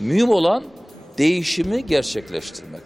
Mühim olan değişimi gerçekleştirmek.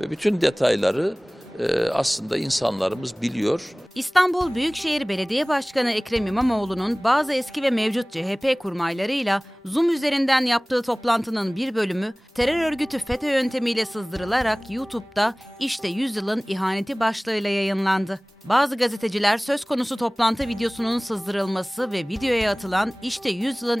Ve bütün detayları e, aslında insanlarımız biliyor. İstanbul Büyükşehir Belediye Başkanı Ekrem İmamoğlu'nun bazı eski ve mevcut CHP kurmaylarıyla Zoom üzerinden yaptığı toplantının bir bölümü terör örgütü FETÖ yöntemiyle sızdırılarak YouTube'da işte yüzyılın ihaneti başlığıyla yayınlandı. Bazı gazeteciler söz konusu toplantı videosunun sızdırılması ve videoya atılan işte yüzyılın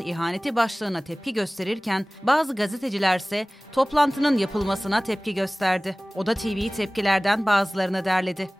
ihaneti başlığına tepki gösterirken bazı gazeteciler ise toplantının yapılmasına tepki gösterdi. Oda TV tepkilerden bazılarını derledi.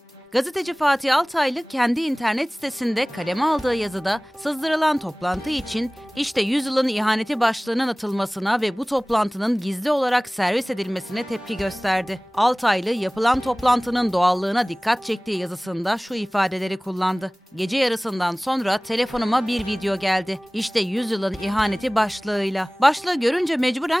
Gazeteci Fatih Altaylı kendi internet sitesinde kaleme aldığı yazıda sızdırılan toplantı için işte yüzyılın ihaneti başlığının atılmasına ve bu toplantının gizli olarak servis edilmesine tepki gösterdi. Altaylı yapılan toplantının doğallığına dikkat çektiği yazısında şu ifadeleri kullandı. Gece yarısından sonra telefonuma bir video geldi. İşte yüzyılın ihaneti başlığıyla. Başlığı görünce mecburen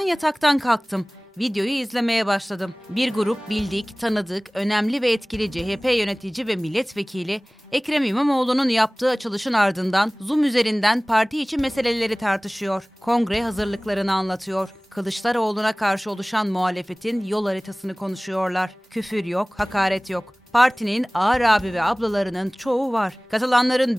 yataktan kalktım videoyu izlemeye başladım. Bir grup bildik, tanıdık, önemli ve etkili CHP yönetici ve milletvekili Ekrem İmamoğlu'nun yaptığı açılışın ardından Zoom üzerinden parti içi meseleleri tartışıyor. Kongre hazırlıklarını anlatıyor. Kılıçdaroğlu'na karşı oluşan muhalefetin yol haritasını konuşuyorlar. Küfür yok, hakaret yok. Partinin ağır abi ve ablalarının çoğu var. Katılanların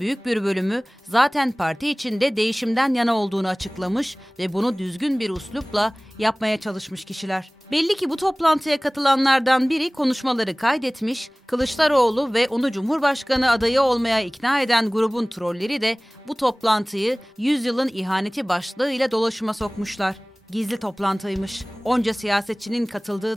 büyük bir bölümü zaten parti içinde değişimden yana olduğunu açıklamış ve bunu düzgün bir uslupla yapmaya çalışmış kişiler. Belli ki bu toplantıya katılanlardan biri konuşmaları kaydetmiş, Kılıçdaroğlu ve onu Cumhurbaşkanı adayı olmaya ikna eden grubun trolleri de bu toplantıyı yüzyılın ihaneti başlığıyla dolaşıma sokmuşlar. Gizli toplantıymış. Onca siyasetçinin katıldığı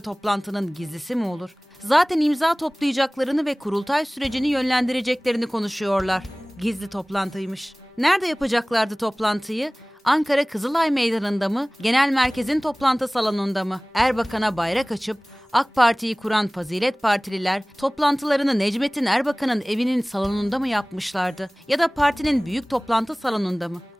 toplantının gizlisi mi olur? Zaten imza toplayacaklarını ve kurultay sürecini yönlendireceklerini konuşuyorlar. Gizli toplantıymış. Nerede yapacaklardı toplantıyı? Ankara Kızılay Meydanı'nda mı, genel merkezin toplantı salonunda mı? Erbakan'a bayrak açıp AK Parti'yi kuran fazilet partililer toplantılarını Necmettin Erbakan'ın evinin salonunda mı yapmışlardı? Ya da partinin büyük toplantı salonunda mı?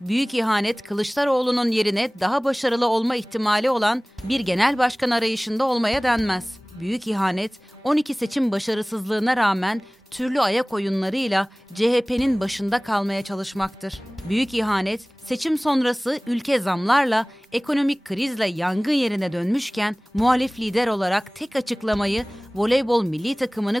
Büyük ihanet Kılıçdaroğlu'nun yerine daha başarılı olma ihtimali olan bir genel başkan arayışında olmaya denmez. Büyük ihanet 12 seçim başarısızlığına rağmen türlü ayak oyunlarıyla CHP'nin başında kalmaya çalışmaktır. Büyük ihanet seçim sonrası ülke zamlarla ekonomik krizle yangın yerine dönmüşken muhalif lider olarak tek açıklamayı voleybol milli takımını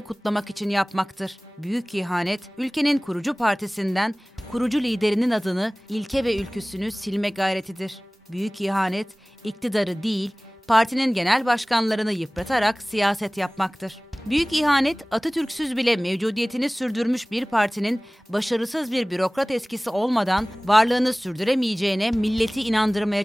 kutlamak için yapmaktır. Büyük ihanet ülkenin kurucu partisinden kurucu liderinin adını, ilke ve ülküsünü silme gayretidir. Büyük ihanet iktidarı değil, partinin genel başkanlarını yıpratarak siyaset yapmaktır. Büyük ihanet Atatürk'süz bile mevcudiyetini sürdürmüş bir partinin başarısız bir bürokrat eskisi olmadan varlığını sürdüremeyeceğine milleti inandırmaya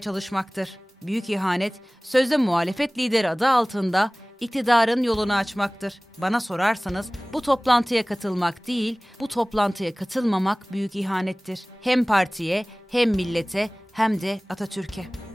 çalışmaktır. Büyük ihanet sözde muhalefet lideri adı altında iktidarın yolunu açmaktır. Bana sorarsanız bu toplantıya katılmak değil, bu toplantıya katılmamak büyük ihanettir. Hem partiye, hem millete, hem de Atatürk'e.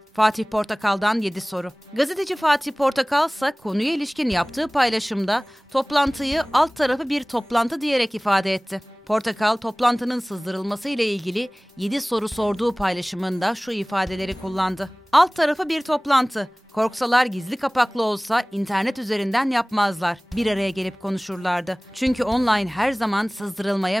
Fatih Portakal'dan 7 soru. Gazeteci Fatih Portakal ise konuya ilişkin yaptığı paylaşımda toplantıyı alt tarafı bir toplantı diyerek ifade etti. Portakal toplantının sızdırılması ile ilgili 7 soru sorduğu paylaşımında şu ifadeleri kullandı. Alt tarafı bir toplantı. Korksalar gizli kapaklı olsa internet üzerinden yapmazlar. Bir araya gelip konuşurlardı. Çünkü online her zaman sızdırılmaya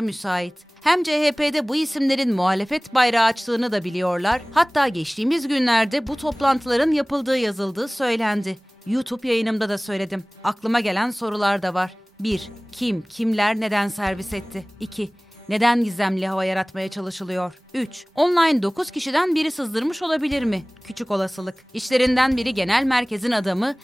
müsait. Hem CHP'de bu isimlerin muhalefet bayrağı açtığını da biliyorlar. Hatta geçtiğimiz günlerde bu toplantıların yapıldığı yazıldığı söylendi. YouTube yayınımda da söyledim. Aklıma gelen sorular da var. 1. Kim, kimler neden servis etti? 2. Neden gizemli hava yaratmaya çalışılıyor? 3. Online 9 kişiden biri sızdırmış olabilir mi? Küçük olasılık. İşlerinden biri genel merkezin adamı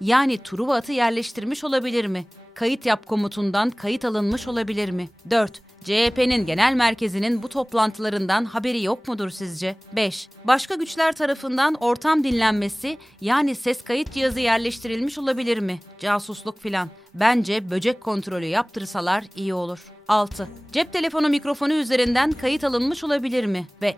yani Truva atı yerleştirmiş olabilir mi? Kayıt yap komutundan kayıt alınmış olabilir mi? 4. CHP'nin genel merkezinin bu toplantılarından haberi yok mudur sizce? 5. Başka güçler tarafından ortam dinlenmesi yani ses kayıt cihazı yerleştirilmiş olabilir mi? Casusluk filan. Bence böcek kontrolü yaptırsalar iyi olur. 6. Cep telefonu mikrofonu üzerinden kayıt alınmış olabilir mi? Ve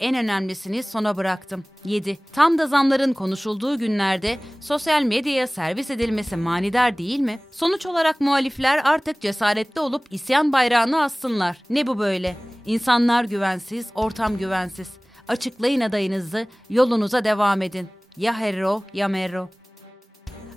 en önemlisini sona bıraktım. 7. Tam da zamların konuşulduğu günlerde sosyal medyaya servis edilmesi manidar değil mi? Sonuç olarak muhalifler artık cesaretli olup isyan bayrağını assınlar. Ne bu böyle? İnsanlar güvensiz, ortam güvensiz. Açıklayın adayınızı, yolunuza devam edin. Ya Herro ya Merro.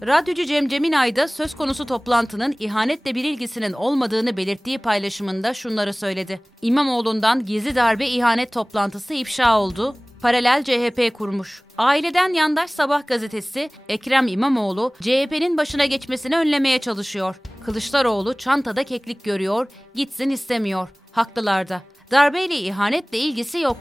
Radyocu Cem Ceminay da söz konusu toplantının ihanetle bir ilgisinin olmadığını belirttiği paylaşımında şunları söyledi. İmamoğlu'ndan gizli darbe ihanet toplantısı ifşa oldu. paralel CHP kurmuş. Aileden yandaş Sabah gazetesi Ekrem İmamoğlu CHP'nin başına geçmesini önlemeye çalışıyor. Kılıçdaroğlu çantada keklik görüyor, gitsin istemiyor. Haklılar da. Darbeyle ihanetle ilgisi yok.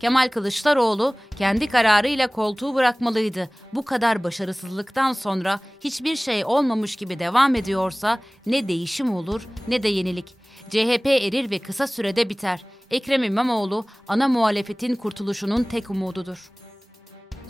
Kemal Kılıçdaroğlu kendi kararıyla koltuğu bırakmalıydı. Bu kadar başarısızlıktan sonra hiçbir şey olmamış gibi devam ediyorsa ne değişim olur ne de yenilik. CHP erir ve kısa sürede biter. Ekrem İmamoğlu ana muhalefetin kurtuluşunun tek umududur.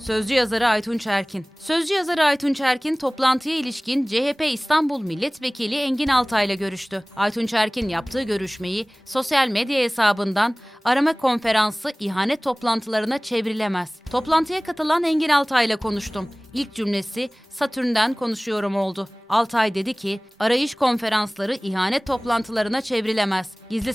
Sözcü yazarı Aytunç Erkin. Sözcü yazarı Aytunç Erkin toplantıya ilişkin CHP İstanbul Milletvekili Engin Altay'la görüştü. Aytunç Erkin yaptığı görüşmeyi sosyal medya hesabından arama konferansı ihanet toplantılarına çevrilemez. Toplantıya katılan Engin Altay'la konuştum. İlk cümlesi Satürn'den konuşuyorum oldu. Altay dedi ki, arayış konferansları ihanet toplantılarına çevrilemez. Gizli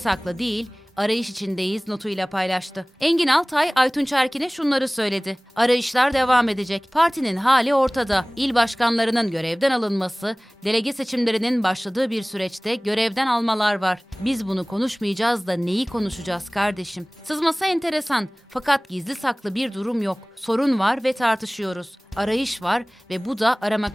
saklı değil, arayış içindeyiz notuyla paylaştı. Engin Altay, Aytunç Erkin'e şunları söyledi. Arayışlar devam edecek. Partinin hali ortada. İl başkanlarının görevden alınması, delege seçimlerinin başladığı bir süreçte görevden almalar var. Biz bunu konuşmayacağız da neyi konuşacağız kardeşim? Sızması enteresan fakat gizli saklı bir durum yok. Sorun var ve tartışıyoruz arayış var ve bu da arama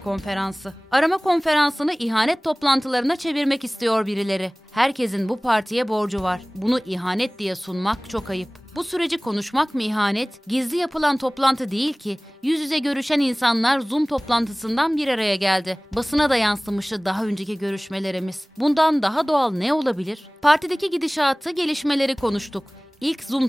konferansı. Arama konferansını ihanet toplantılarına çevirmek istiyor birileri. Herkesin bu partiye borcu var. Bunu ihanet diye sunmak çok ayıp. Bu süreci konuşmak mı ihanet? Gizli yapılan toplantı değil ki. Yüz yüze görüşen insanlar Zoom toplantısından bir araya geldi. Basına da yansımıştı daha önceki görüşmelerimiz. Bundan daha doğal ne olabilir? Partideki gidişatı, gelişmeleri konuştuk. İlk Zoom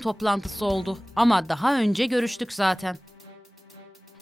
toplantısı oldu ama daha önce görüştük zaten.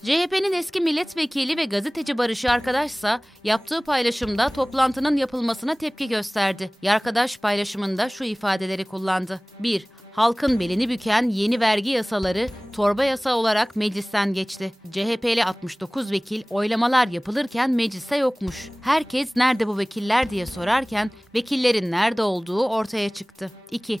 CHP'nin eski milletvekili ve gazeteci Barış Arkadaşsa yaptığı paylaşımda toplantının yapılmasına tepki gösterdi. Yarkadaş paylaşımında şu ifadeleri kullandı. 1 halkın belini büken yeni vergi yasaları torba yasa olarak meclisten geçti. CHP'li 69 vekil oylamalar yapılırken mecliste yokmuş. Herkes nerede bu vekiller diye sorarken vekillerin nerede olduğu ortaya çıktı. 2.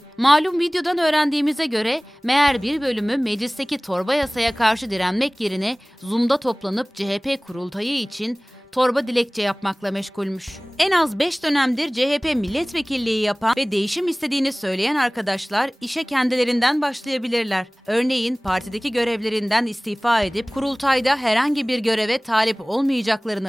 Malum videodan öğrendiğimize göre meğer bir bölümü meclisteki torba yasaya karşı direnmek yerine Zoom'da toplanıp CHP kurultayı için torba dilekçe yapmakla meşgulmüş. En az 5 dönemdir CHP milletvekilliği yapan ve değişim istediğini söyleyen arkadaşlar işe kendilerinden başlayabilirler. Örneğin partideki görevlerinden istifa edip kurultayda herhangi bir göreve talip olmayacaklarını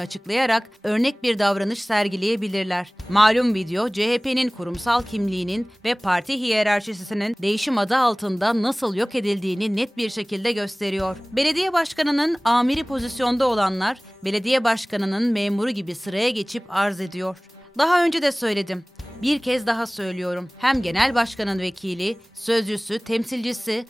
açıklayarak örnek bir davranış sergileyebilirler. Malum video CHP'nin kurumsal kimliğinin ve parti hiyerarşisinin değişim adı altında nasıl yok edildiğini net bir şekilde gösteriyor. Belediye başkanının amiri pozisyonda olanlar belediye başkanının memuru gibi sıraya geçip arz ediyor. Daha önce de söyledim. Bir kez daha söylüyorum. Hem genel başkanın vekili, sözcüsü, temsilcisi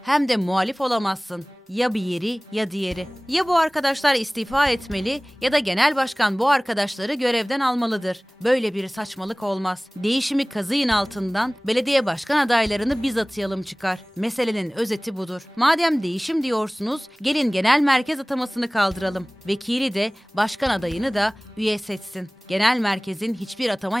hem de muhalif olamazsın. Ya bir yeri ya diğeri. Ya bu arkadaşlar istifa etmeli ya da genel başkan bu arkadaşları görevden almalıdır. Böyle bir saçmalık olmaz. Değişimi kazıyın altından belediye başkan adaylarını biz atayalım çıkar. Meselenin özeti budur. Madem değişim diyorsunuz gelin genel merkez atamasını kaldıralım. Vekili de başkan adayını da üye seçsin. Genel merkezin hiçbir atama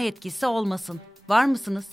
yetkisi olmasın. Var mısınız?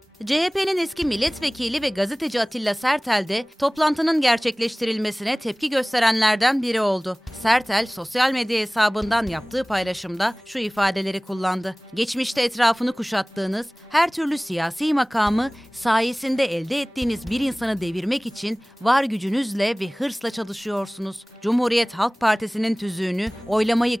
CHP'nin eski milletvekili ve gazeteci Atilla Sertel de toplantının gerçekleştirilmesine tepki gösterenlerden biri oldu. Sertel sosyal medya hesabından yaptığı paylaşımda şu ifadeleri kullandı. Geçmişte etrafını kuşattığınız her türlü siyasi makamı sayesinde elde ettiğiniz bir insanı devirmek için var gücünüzle ve hırsla çalışıyorsunuz. Cumhuriyet Halk Partisi'nin tüzüğünü oylamayı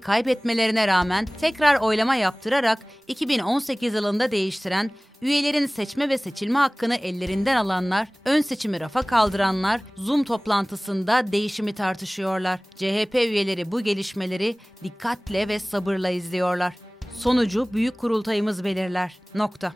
kaybetmelerine rağmen tekrar oylama yaptırarak 2018 yılında değiştiren üyelerin seçme ve seçilme hakkını ellerinden alanlar, ön seçimi rafa kaldıranlar Zoom toplantısında değişimi tartışıyorlar. CHP üyeleri bu gelişmeleri dikkatle ve sabırla izliyorlar. Sonucu büyük kurultayımız belirler. Nokta.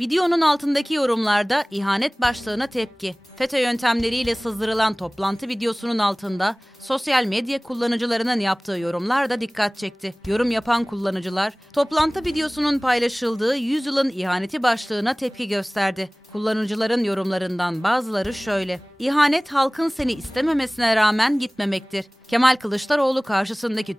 Videonun altındaki yorumlarda ihanet başlığına tepki. FETÖ yöntemleriyle sızdırılan toplantı videosunun altında sosyal medya kullanıcılarının yaptığı yorumlar da dikkat çekti. Yorum yapan kullanıcılar, toplantı videosunun paylaşıldığı 100 yılın ihaneti başlığına tepki gösterdi. Kullanıcıların yorumlarından bazıları şöyle. İhanet halkın seni istememesine rağmen gitmemektir. Kemal Kılıçdaroğlu karşısındaki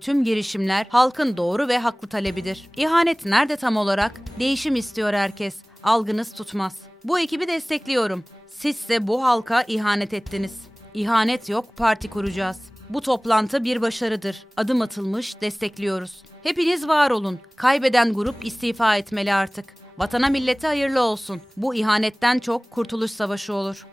tüm girişimler halkın doğru ve haklı talebidir. İhanet nerede tam olarak? Değişim istiyor herkes. Algınız tutmaz. Bu ekibi destekliyorum. Sizse bu halka ihanet ettiniz. İhanet yok, parti kuracağız. Bu toplantı bir başarıdır. Adım atılmış, destekliyoruz. Hepiniz var olun. Kaybeden grup istifa etmeli artık. Vatana millete hayırlı olsun. Bu ihanetten çok kurtuluş savaşı olur.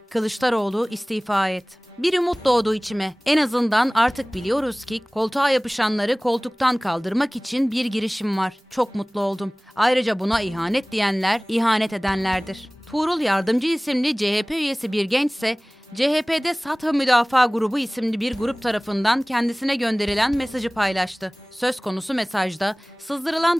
Kılıçdaroğlu istifa et. Bir umut doğdu içime. En azından artık biliyoruz ki koltuğa yapışanları koltuktan kaldırmak için bir girişim var. Çok mutlu oldum. Ayrıca buna ihanet diyenler ihanet edenlerdir. Tuğrul Yardımcı isimli CHP üyesi bir gençse CHP'de Satha Müdafaa Grubu isimli bir grup tarafından kendisine gönderilen mesajı paylaştı. Söz konusu mesajda sızdırılan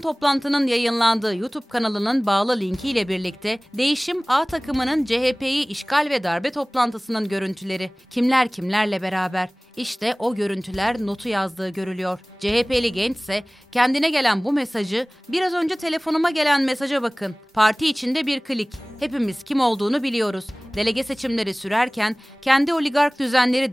toplantının yayınlandığı YouTube kanalının bağlı linkiyle birlikte Değişim A takımının CHP'yi işgal ve darbe toplantısının görüntüleri. Kimler kimlerle beraber. İşte o görüntüler notu yazdığı görülüyor. CHP'li gençse kendine gelen bu mesajı biraz önce telefonuma gelen mesaja bakın. Parti içinde bir klik. Hepimiz kim olduğunu biliyoruz. Delege seçimleri sürerken kendi oligark düzenleri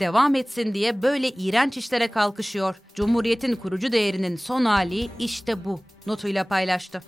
devam etsin diye böyle iğrenç işlere kalkışıyor. Cumhuriyetin kurucu değerinin son hali işte bu notuyla paylaştı.